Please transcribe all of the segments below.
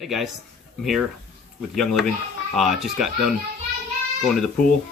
Hey guys, I'm here with Young Living. Uh, just got done going to the pool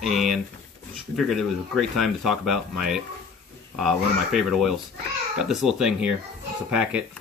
and figured it was a great time to talk about my uh, one of my favorite oils. Got this little thing here. It's a packet.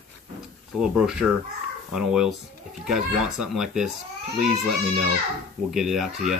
It's a little brochure on oils. If you guys want something like this, please let me know. We'll get it out to you.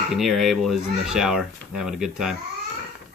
You can hear Abel is in the shower having a good time.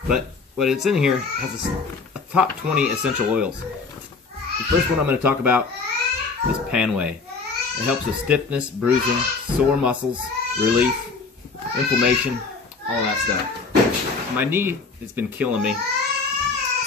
But what it's in here has a, a top 20 essential oils. The first one I'm going to talk about is Panway. It helps with stiffness, bruising, sore muscles, relief, inflammation, all that stuff. My knee has been killing me,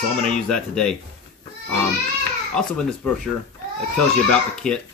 so I'm going to use that today. Um, also in this brochure, it tells you about the kit.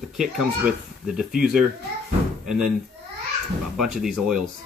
The kit comes with the diffuser and then a bunch of these oils.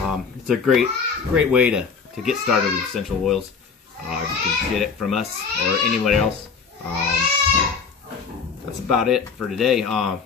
Um, it's a great, great way to, to get started with essential oils. Uh, you can get it from us or anyone else. Um, that's about it for today. Um,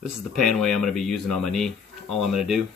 this is the Panway I'm going to be using on my knee. All I'm going to do,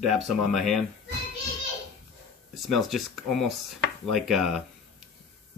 dab some on my hand. It smells just almost like uh,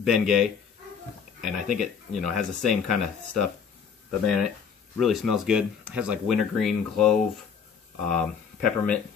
Bengay, and I think it you know has the same kind of stuff. But man, it really smells good. It has like wintergreen, clove, um, peppermint,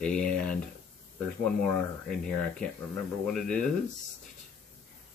and there's one more in here. I can't remember what it is.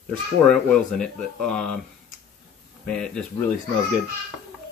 There's four oils in it, but um, man, it just really smells good.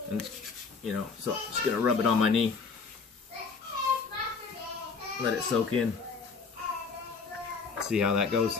And you know, so I'm just gonna rub it on my knee. Let it soak in. See how that goes.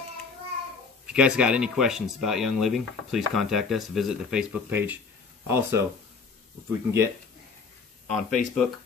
If you guys got any questions about Young Living, please contact us. Visit the Facebook page. Also, if we can get on Facebook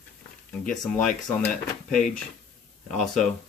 and get some likes on that page. Also,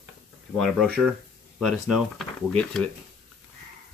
if you want a brochure, let us know. We'll get to it.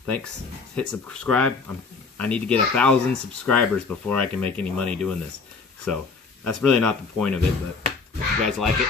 Thanks. Hit subscribe. I'm, I need to get a thousand subscribers before I can make any money doing this. So that's really not the point of it, but if you guys like it,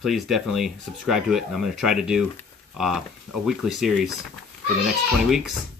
please definitely subscribe to it. And I'm going to try to do uh, a weekly series for the next 20 weeks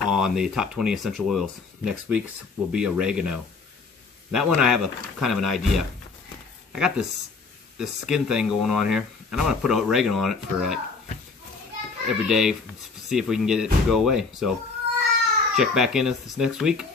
on the top 20 essential oils. Next week's will be oregano. That one I have a kind of an idea. I got this this skin thing going on here, and I'm gonna put a oregano on it for like every day, see if we can get it to go away. So check back in this next week,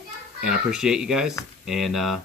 and I appreciate you guys. And uh,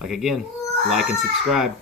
like again, like and subscribe.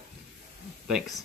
Thanks.